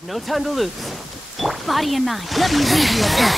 No time to lose. Body and mind, let me read you a bit.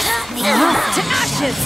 To ashes!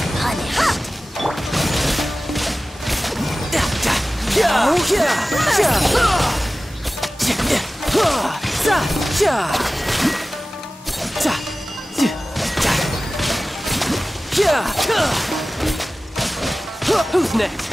Who's next?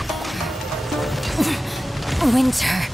Winter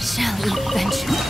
shall eventually come.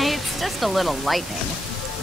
Hey, it's just a little lightning.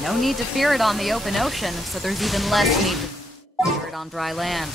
No need to fear it on the open ocean, so there's even less need to fear it on dry land.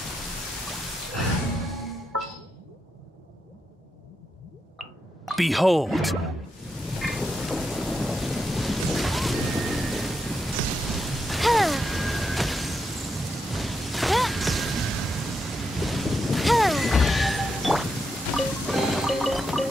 Behold!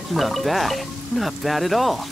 Not bad. Not bad at all.